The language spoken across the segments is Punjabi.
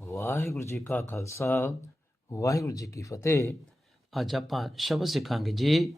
ਵਾਹਿਗੁਰੂ ਜੀ ਕਾ ਖਾਲਸਾ, ਵਾਹਿਗੁਰੂ ਜੀ ਕੀ ਫਤਿਹ। ਅੱਜ ਆਪਾਂ ਸ਼ਬਦ ਸਿੱਖਾਂਗੇ ਜੀ,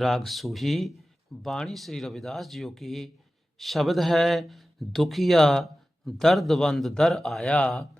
ਰਾਗ ਸੂਹੀ, ਬਾਣੀ ਸ੍ਰੀ ਰਵਿਦਾਸ ਜੀਓ ਕੀ ਸ਼ਬਦ ਹੈ, ਦੁਖੀਆ ਦਰਦਵੰਦ ਦਰ ਆਇਆ,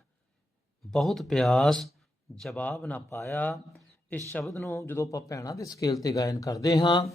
ਬਹੁਤ ਪਿਆਸ, ਜਵਾਬ ਨਾ ਪਾਇਆ। ਇਸ ਸ਼ਬਦ ਨੂੰ ਜਦੋਂ ਆਪਾਂ ਭੈਣਾਂ ਦੇ ਸਕੇਲ ਤੇ ਗਾਇਨ ਕਰਦੇ ਹਾਂ,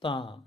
ਤਾਂ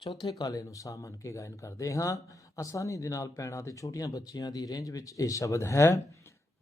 ਚੌਥੇ ਕਾਲੇ ਨੂੰ ਸਾ ਮੰਨ ਕੇ ਗਾਇਨ ਕਰਦੇ ਹਾਂ। ਆਸਾਨੀ ਦੇ ਨਾਲ ਪੈਣਾ ਤੇ ਛੋਟੀਆਂ ਬੱਚੀਆਂ ਦੀ ਰੇਂਜ ਵਿੱਚ ਇਹ ਸ਼ਬਦ ਹੈ।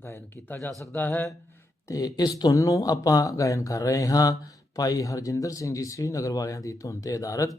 ਗਾਇਨ ਕੀਤਾ ਜਾ ਸਕਦਾ ਹੈ ਤੇ ਇਸ ਧੁਨ ਨੂੰ ਆਪਾਂ ਗਾਇਨ ਕਰ ਰਹੇ ਹਾਂ ਭਾਈ ਹਰਜਿੰਦਰ ਸਿੰਘ ਜੀ ਸ੍ਰੀਨਗਰ ਵਾਲਿਆਂ ਦੀ ਧੁਨ ਤੇ ਆਧਾਰਿਤ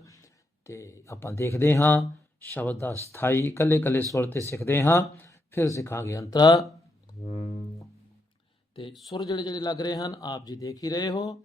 ਤੇ ਆਪਾਂ ਦੇਖਦੇ ਹਾਂ, ਸ਼ਬਦ ਦਾ ਸਥਾਈ ਇਕੱਲੇ ਇਕੱਲੇ ਸੁਰ ਤੇ ਸਿੱਖਦੇ ਹਾਂ, ਫਿਰ ਸਿੱਖਾਂਗੇ ਅੰਤਰਾ। ਤੇ ਸੁਰ ਜਿਹੜੇ ਜਿਹੜੇ ਲੱਗ ਰਹੇ ਹਨ, ਆਪ ਜੀ ਦੇਖ ਹੀ ਰਹੇ ਹੋ।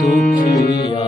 ਦੁਖੀਆ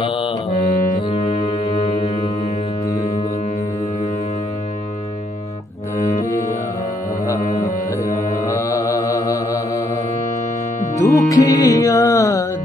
ਦੁਖੀਆ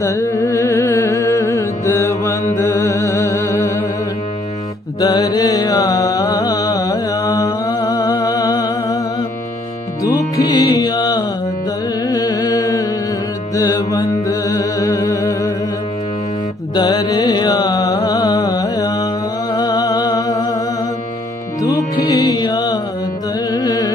ਦਰਦਵੰਦ ਦਰਿਆਇਆ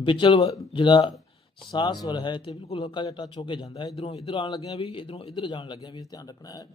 ਵਿਚਲ ਜਿਹੜਾ ਸਾਹ ਸਵਰ ਹੈ ਤੇ ਬਿਲਕੁਲ ਹਲਕਾ ਜਿਹਾ ਟੱਚ ਹੋ ਕੇ ਜਾਂਦਾ ਹੈ। ਇਧਰੋਂ ਇਧਰ ਆਉਣ ਲੱਗਿਆ ਵੀ, ਇਧਰੋਂ ਇਧਰ ਜਾਣ ਲੱਗਿਆ ਵੀ ਧਿਆਨ ਰੱਖਣਾ ਹੈ।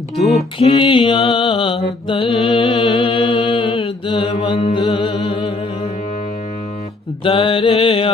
ਦੁਖੀਆ ਦਰਦਵੰਦ ਦਰਿਆਇਆ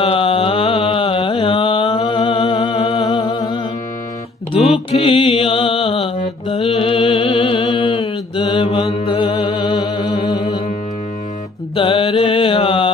ਦੁਖੀਆ ਦਰਦਵੰਦ ਦਰਿਆਇਆ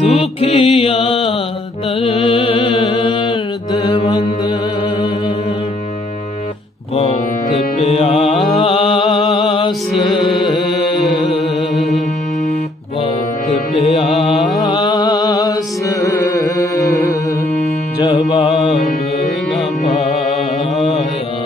ਦੁਖੀਆ ਦਰਦਵੰਦ ਬਹੁਤ ਪਿਆਸ। ਬਹੁਤ ਪਿਆਸ। ਜਵਾਬ ਨ ਪਾਇਆ।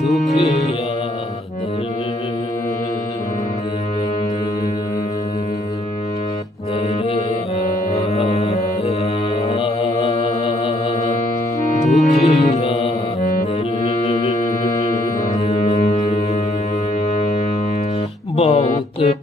ਦੁਖੀਆ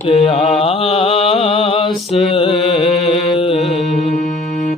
ਪਿਆਸ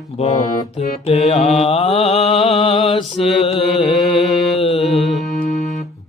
ਬਹੁਤ ਪਿਆਸ।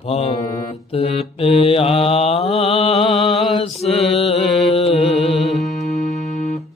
ਬਹੁਤ ਪਿਆਸ।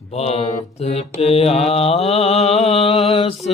ਬਹੁਤ ਪਿਆਸ।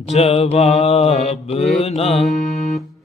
ਜਵਾਬ ਨਾ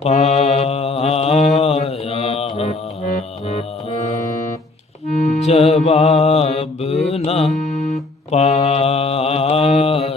ਪਾ ਜਵਾਬ ਨਾ ਪਾਇਆ।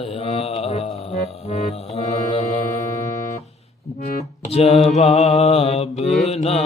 ਜਵਾਬ ਨਾ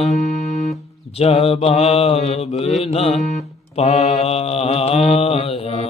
ਜਵਾਬ ਨਾ ਪਾਇਆ।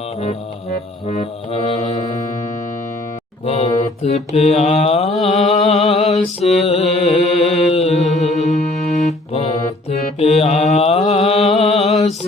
ਬਹੁਤ ਪਿਆਸ। ਪਿਆਸ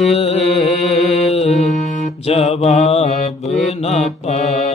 ਜਵਾਬ ਨਾ ਪਾਇਆ।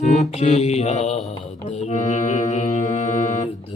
ਦੁਖੀਆ ਦਰਦ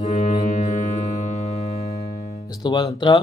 ਇਸ ਤੋਂ ਬਾਅਦ ਅੰਤਰਾ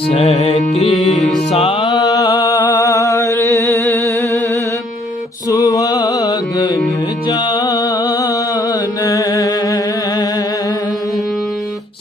ਸੈਕੀ ਸਾ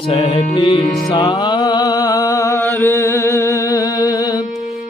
ਸਹਿ ਸਾਰ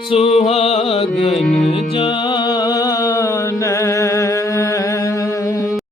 ਸੁਹਾਗਨ ਜਾਣੈ।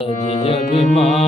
ਅਜ ਅਭਿਮਾਨ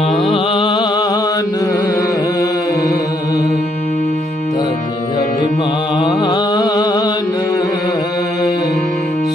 ਤਜ ਅਭਿਮਾਨ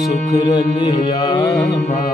ਸੁਖ ਰਲਿਆ ਮਾਨੈ।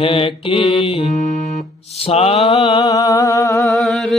ਹੈ ਕਿ ਸਾਰ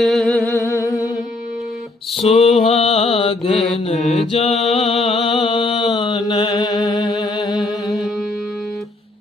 ਸੁਹਾਗਨ ਜਾਣੈ।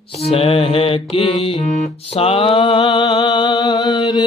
ਸਹਿ ਕੀ ਸਾਰ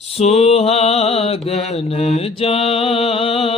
ਸੁਹਾਗਨ ਜਾਣੈ।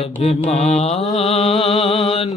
ਅਭਿਮਾਨ।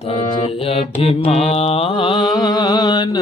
ਤਜ ਅਭਿਮਾਨ।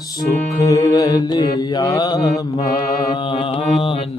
ਸੁਖ ਰਲਿਆ ਮਾਨ।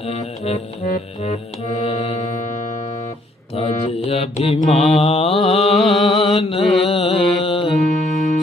ਤਜ ਅਭਿਮਾਨ।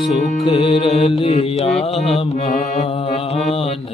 ਸੁਖ ਰਲਿਆ ਮਾਨ।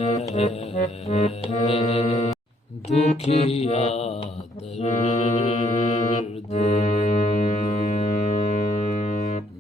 ਦੁਖੀਆ ਦਰਦ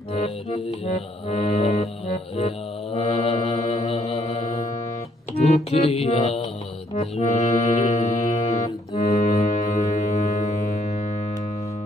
ਦਰਿਆ ਦੁਖੀਆ ਦਰਦ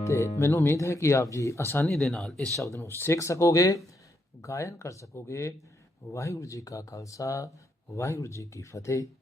ਤੇ ਮੈਨੂੰ ਉਮੀਦ ਹੈ ਕਿ ਆਪ ਜੀ ਆਸਾਨੀ ਦੇ ਨਾਲ ਇਸ ਸ਼ਬਦ ਨੂੰ ਸਿੱਖ ਸਕੋਗੇ, ਗਾਇਨ ਕਰ ਸਕੋਗੇ। ਵਾਹਿਗੁਰੂ ਜੀ ਕਾ ਖਾਲਸਾ, ਵਾਹਿਗੁਰੂ ਜੀ ਕੀ ਫਤਿਹ।